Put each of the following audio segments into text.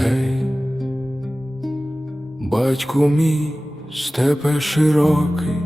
Гей, батьку мій, степе широкий,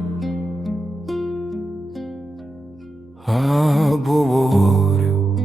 або говорю,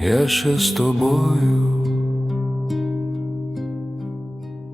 я ще з тобою,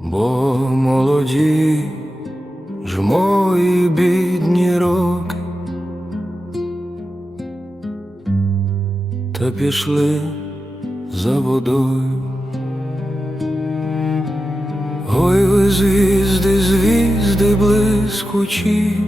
бо молоді ж мої бідні роки, та пішли за водою. Звізди, звізди блискучі,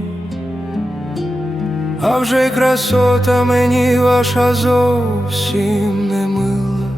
а вже й красота мені ваша зовсім не мила,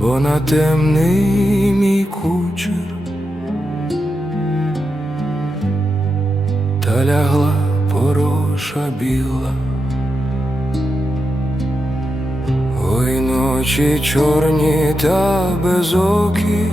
бо на темний мій кучер та лягла пороша біла. Ой, ночі чорні та безокі,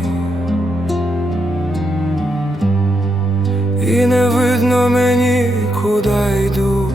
і не видно мені, куди йду.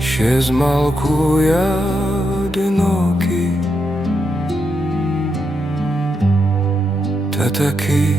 Ще змалку я одинокий, та таки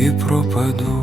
і пропаду.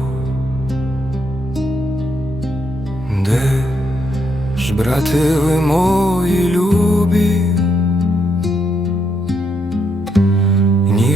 Де ж, брати, ви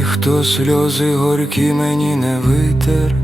ніхто сльози горькі мені не витер,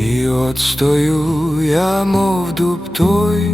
і от стою я, мов дуб той,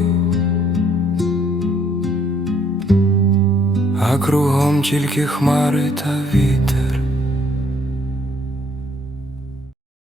а кругом тільки хмари та вітер.